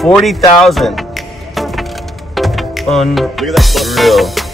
Forty thousand. Unreal.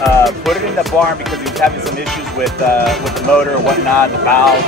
Uh, put it in the barn because he was having some issues with uh, with the motor and whatnot, the valves.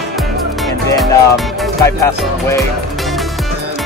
And then um, guy passed away.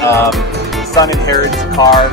Um, his son inherits the car.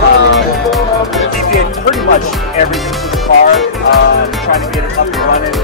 Um, he did pretty much everything to the car, um, trying to get it up and running.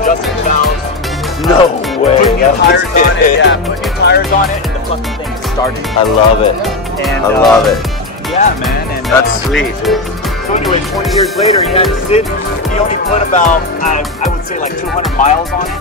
Adjusting valves, No way. put new tires on it. it. Yeah, put new tires on it, and the fucking thing started. I love it. And, I love uh, it. Yeah, man. And That's uh, sweet. Anyway, 20 years later, he had to sit. He only put about, I, I would say, like 200 miles on it.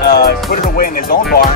Uh, put it away in his own barn,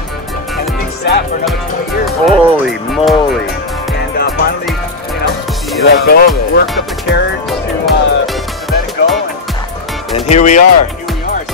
and the thing sat for another 20 years. Holy moly. And uh, finally, you know, he uh, worked up the courage to, uh, to let it go, and And here we are. here we are.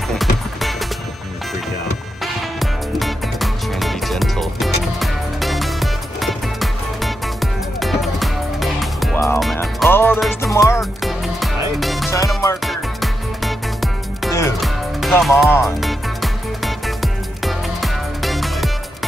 mark. Right? China marker. Dude, come on.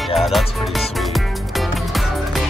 Yeah, that's pretty sweet.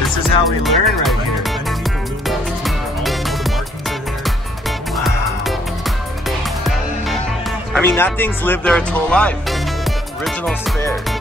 This is how we learn right here. Wow. I mean, that thing's lived there its whole life. Original spare.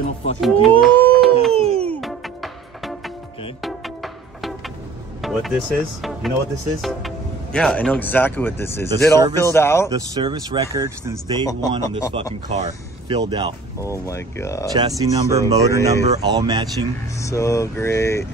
Original fucking dealer. Okay. What this is? You know what this is? Yeah, I know exactly what this is. The Is it all service- filled out? The service record since day one on this fucking car, filled out. oh my god. Chassis number, So motor great. number, all matching, So great.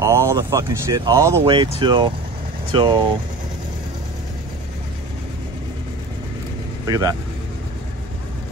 all the fucking shit, all the way till, till. Look at that.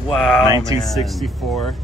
Wow. 1964.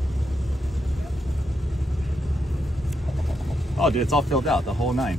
Oh, dude, it's all filled out, the whole nine.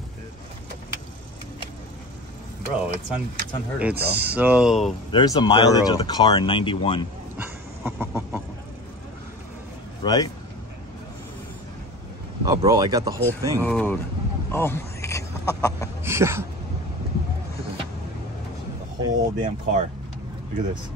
Bro, it's, un- it's unheard of, It's bro. so There's the mileage thorough. of the car in 91. right? Oh, bro, I got the whole thing. dude. Oh my god. The whole damn car. Look at this.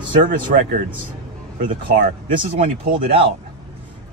Service records for the car. This is when he pulled it out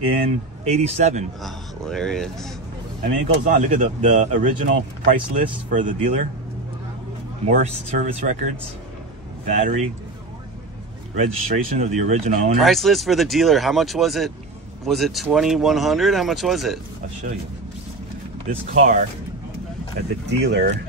in 87. Oh, hilarious. I mean, it goes on. Look at the, the original price list for the dealer. More service records, battery, registration of the original owner. Price list for the dealer. How much was it? Was it 2100? How much was it? I'll show you. This car at the dealer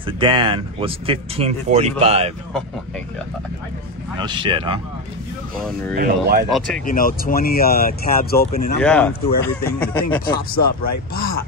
sedan was 1545. Oh my god. No shit, huh? Unreal. why that, I'll take you know 20 uh, tabs open and I'm Yeah. going through everything and the thing pops up right, pop,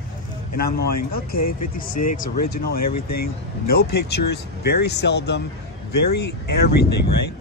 and I'm going okay 56 original everything. No pictures, very seldom, very everything right.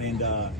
And uh,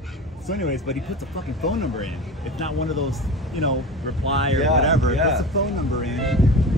so anyways, but he puts a fucking phone number in. It's not one of those you know reply or Yeah, whatever. He yeah. Puts a phone number in,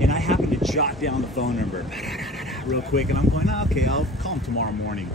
and I happen to jot down the phone number real quick, and I'm going oh, okay, I'll call him tomorrow morning.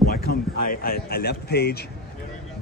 Well, I come, I, I, I left the page,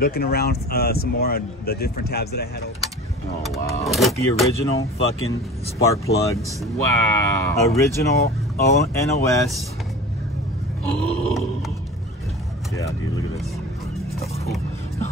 looking around uh, some more on the different tabs that I had open. Oh wow. With the original fucking spark plugs, Wow. original o- NOS. yeah, dude, look at this.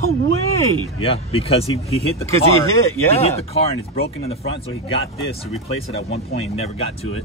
No way. Yeah, because he, he hit the car. he hit, yeah. He hit the car and it's broken in the front, so he got this to replace it at one point and never got to it.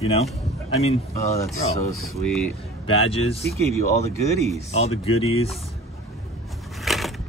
You know? I mean, Oh, that's Bro. so sweet. badges, He gave you all the goodies. all the goodies,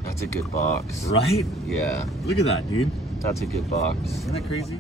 That's a good box. right? Yeah, Look at that, dude. that's a good box. Isn't that crazy?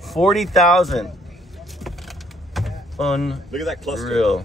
Forty thousand. Unreal. Look at that cluster.